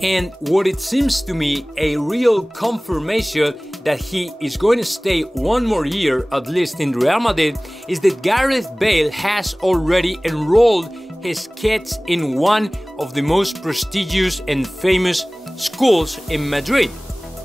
And what it seems to me a real confirmation that he is going to stay one more year at least in Real Madrid is that Gareth Bale has already enrolled his kids in one of the most prestigious and famous schools in Madrid,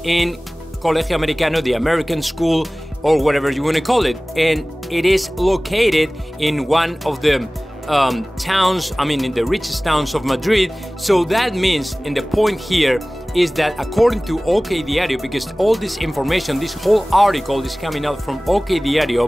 in Colegio Americano, the American school, or whatever you want to call it. And it is located in one of the um, towns, I mean, in the richest towns of Madrid. So that means, and the point here is that according to OK Diario, because all this information, this whole article is coming out from OK Diario,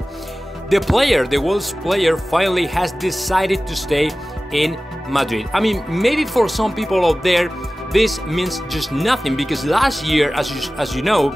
the player, the Wolves player, finally has decided to stay in Madrid. I mean, maybe for some people out there, this means just nothing because last year, as you, as you know,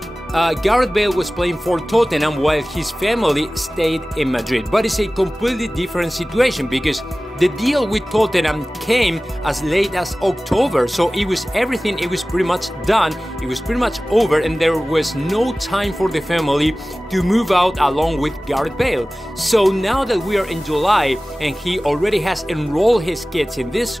uh, Gareth Bale was playing for Tottenham while his family stayed in Madrid. But it's a completely different situation because the deal with Tottenham came as late as October, so it was everything, it was pretty much done, it was pretty much over, and there was no time for the family to move out along with Gareth Bale. So now that we are in July and he already has enrolled his kids in this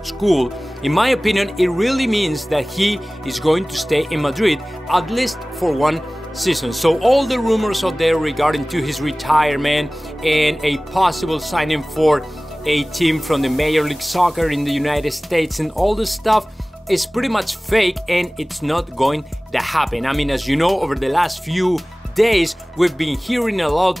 school, in my opinion, it really means that he is going to stay in Madrid at least for one season. So all the rumors out there regarding to his retirement and a possible signing for a team from the Major League Soccer in the United States and all this stuff is pretty much fake and it's not going to happen. I mean, as you know, over the last few days, we've been hearing a lot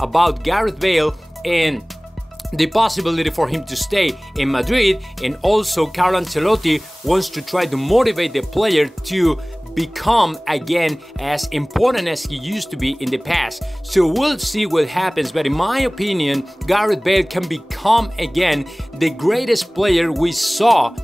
about Gareth Bale and the possibility for him to stay in Madrid and also Carlo Ancelotti wants to try to motivate the player to become again as important as he used to be in the past. So we'll see what happens, but in my opinion, Gareth Bale can become again the greatest player we saw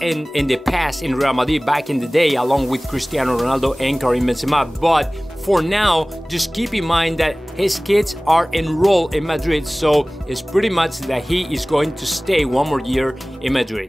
in, in the past in Real Madrid back in the day along with Cristiano Ronaldo and Karim Benzema but for now just keep in mind that his kids are enrolled in Madrid so it's pretty much that he is going to stay one more year in Madrid